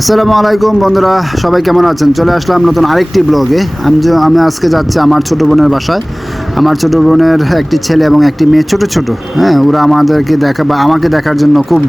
আসসালামু আলাইকুম বন্ধুরা, সবাই কেমন আছেন? চলে আসলাম নতুন আরেকটি ব্লগে। আমি যে, আমি আজকে যাচ্ছি আমার ছোট বোনের বাসায়। আমার ছোট বোনের একটি ছেলে এবং একটি মেয়ে ছোট ছোট হ্যাঁ? ওরা আমাদেরকে দেখা বা আমাকে দেখার জন্য খুব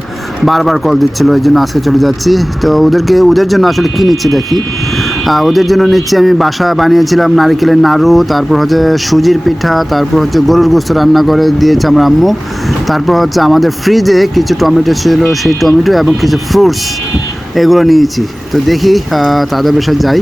বারবার কল দিচ্ছিল, এই জন্য আজকে চলে যাচ্ছি। তো ওদেরকে, ওদের জন্য আসলে কী নিচ্ছি দেখি। ওদের জন্য নিচ্ছি আমি বাসা বানিয়েছিলাম নারিকেলের নাড়ু, তারপর হচ্ছে সুজির পিঠা, তারপর হচ্ছে গরুর গোস্ত রান্না করে দিয়েছে আমার আম্মু। তারপর হচ্ছে আমাদের ফ্রিজে কিছু টমেটো ছিল, সেই টমেটো এবং কিছু ফ্রুটস এগুলো নিয়েছি। তো দেখি তাদের বাসায় যাই।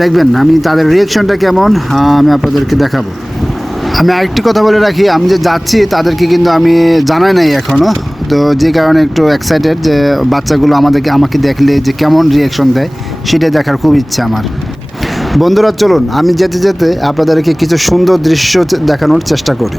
দেখবেন, আমি তাদের রিয়েকশনটা কেমন আমি আপনাদেরকে দেখাবো। আমি আরেকটি কথা বলে রাখি, আমি যে যাচ্ছি, তাদেরকে কিন্তু আমি জানাই নাই এখনও তো যে কারণে একটু এক্সাইটেড যে বাচ্চাগুলো আমাদেরকে, আমাকে দেখলে যে কেমন রিয়াকশন দেয় সেটা দেখার খুব ইচ্ছা আমার। বন্ধুরা, চলুন, আমি যেতে যেতে আপনাদেরকে কিছু সুন্দর দৃশ্য দেখানোর চেষ্টা করি।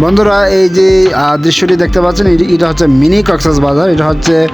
বন্ধুরা, এই যে দৃশ্যটি দেখতে পাচ্ছেন, এটি- হচ্ছে মিনি কক্সাস বাজার। এটা হচ্ছে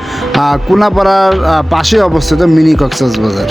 কুনাপাড়ার পাশে অবস্থিত মিনি কক্সাস বাজার।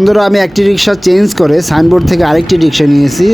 বন্ধুরা, আমি একটি রিক্সা চেঞ্জ করে সাইনবোর্ড থেকে আরেকটি রিক্সা নিয়েছি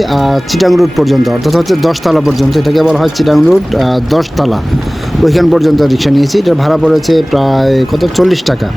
চিটাং রুট পর্যন্ত, অর্থাৎ হচ্ছে দশতলা পর্যন্ত। এটাকে বলা হয় চিটাং রুট দশতলা। ওইখান পর্যন্ত রিক্সা নিয়েছি। এটার ভাড়া পড়েছে প্রায় কত? চল্লিশ টাকা।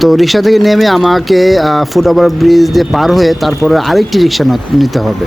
তো রিক্সা থেকে নেমে আমাকে ফুট ওভার ব্রিজ দিয়ে পার হয়ে তারপরে আরেকটি রিক্সা নিতে হবে।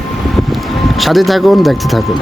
সাথে থাকুন, দেখতে থাকুন।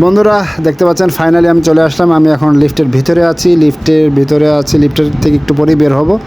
বন্ধুরা, দেখতে পাচ্ছেন ফাইনালি আমি চলে আসলাম। আমি এখন লিফটের ভিতরে আছি। লিফটের ভিতরে আছি লিফটের থেকে একটু পরেই বের হব।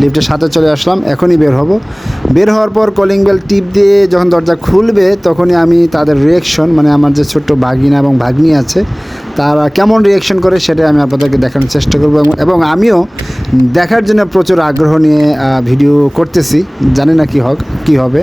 লিফটের সাথে চলে আসলাম, এখনই বের হব। বের হওয়ার পর কলিং বেল টিপ দিয়ে যখন দরজা খুলবে, তখনই আমি তাদের রিয়েকশন মানে আমার যে ছোট্ট ভাগিনা এবং ভাগ্নি আছে, তারা কেমন রিয়েকশন করে সেটাই আমি আপনাদেরকে দেখানোর চেষ্টা করব এবং- এবং আমিও দেখার জন্য প্রচুর আগ্রহ নিয়ে ভিডিও করতেছি। জানি না কী হোক, কী হবে।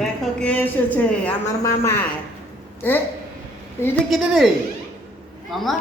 দেখো কে এসেছে আমার মামা। এ এইটা কেটে রে মামা।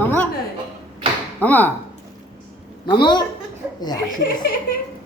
মামা? মামা? মামা?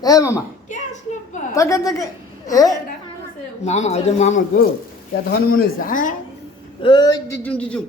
এ মামা। তাকে তাকে। এ মামা এটা মামা গো এতক্ষণ মনে হচ্ছে হ্যাঁ? ওই জিজুম জিজুম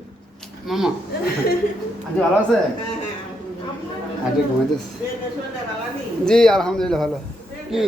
মামা। আজ ভালো আছে? আজ ঘুমাইতেছে জি আলহামদুলিল্লাহ ভালো। কি?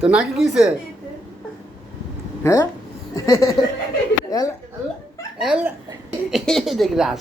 তো নাকি কিছে হ্যাঁ? এল এল দেখ রাস।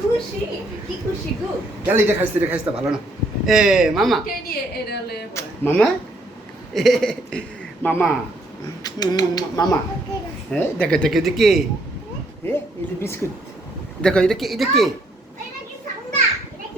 খুশি? কি খুশি এটা খাইছে এটা খাইছে ভালো না। এ মামা। মামা? মামা। মামা। হ্যাঁ দেখো দেখো কে এ এই যে বিস্কুট। দেখো এটা কে এটা কে?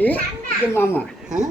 এ এটা মামা হ্যাঁ?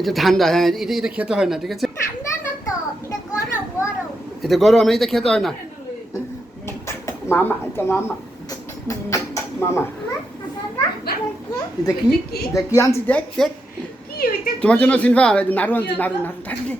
এটা ঠান্ডা হ্যাঁ এটা এটা খেতে হয় না, ঠিক আছে? এটা গরম, এটা খেতে হয় না। মামা, এটা মামা। মামা। এটা কি? এটা কি আনছি? দেখ দেখ। তোমার জন্য সিনফা, এই যে নাড়ু আনছি, নাড়ু নাড়ু নাড়ু।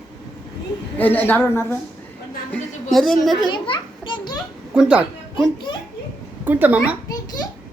এই নাড়ু নাড়ু কোনটা? কোন, কোনটা, মামা?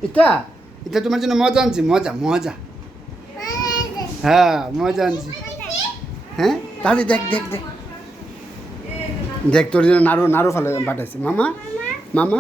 এটা? এটা তোমার জন্য মজা আনছি, মজা মজা। হ্যাঁ মজা আনছি। হ্যাঁ? তাহলে দেখ দেখ দেখ। দেখ, তোর জন্য নাড়ু নাড়ু ফেলে পাঠাইছে। মামা মামা।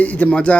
এই যে মজা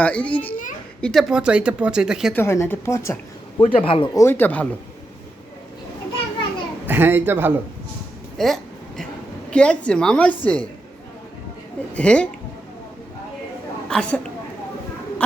এটা পচা এটা পচা, এটা খেতে হয় না, এটা পচা। ওইটা ভালো ওইটা ভালো। হ্যাঁ এটা ভালো। এ, কে আছে মামা আসছে? হে? আসা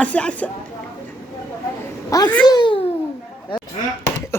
আসা আসা।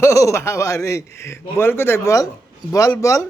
ও বাবা রে। বল কোথায়? বল। বল বল।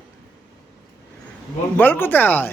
বল কোথায়?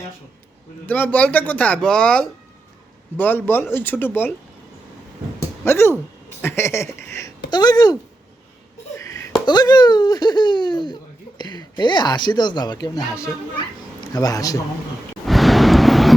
তোমার বলটা কোথায়? বল। বল বল। ওই ছোট বল। বাগু ও ও বাগু এ, হাসি দোস না কেমন হাসে? আবার হাসে।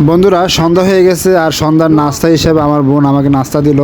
বন্ধুরা, সন্ধ্যা হয়ে গেছে আর সন্ধ্যার নাস্তা হিসেবে আমার বোন আমাকে নাস্তা দিল।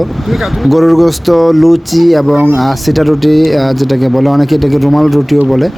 গরুর গোস্ত, লুচি এবং সিটা রুটি যেটাকে বলে অনেকে এটাকে রুমাল রুটিও বলে।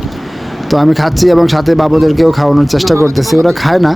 তো আমি খাচ্ছি এবং সাথে বাবুদেরকেও খাওয়ানোর চেষ্টা করতেছি। ওরা খায় না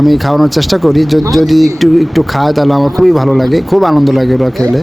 আমি খাওয়ানোর চেষ্টা করি। যদি একটু একটু খায় তাহলে আমার খুবই ভালো লাগে, খুব আনন্দ লাগে ওরা খেলে।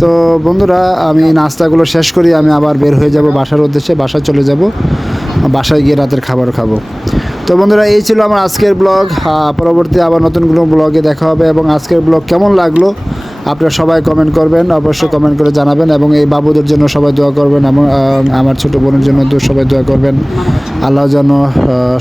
তো বন্ধুরা, আমি নাস্তাগুলো শেষ করি, আমি আবার বের হয়ে যাব বাসার উদ্দেশ্যে, বাসায় চলে যাব। বাসায় গিয়ে রাতের খাবার খাব। তো বন্ধুরা, এই ছিল আমার আজকের ব্লগ। পরবর্তী আবার নতুন কোনো ব্লগে দেখা হবে এবং আজকের ব্লগ কেমন লাগল আপনারা সবাই কমেন্ট করবেন, অবশ্যই কমেন্ট করে জানাবেন এবং এই বাবুদের জন্য সবাই দোয়া করবেন এবং আমার ছোট বোনের জন্য সবাই দোয়া করবেন। আল্লাহ যেন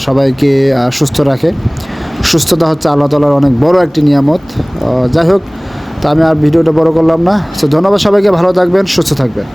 সবাইকে সুস্থ রাখে। সুস্থতা হচ্ছে আল্লাহ তালার অনেক বড় একটি নিয়ামত। যাই হোক, তা আমি আর ভিডিওটা বড় করলাম না। তো ধন্যবাদ সবাইকে, ভালো থাকবেন, সুস্থ থাকবেন।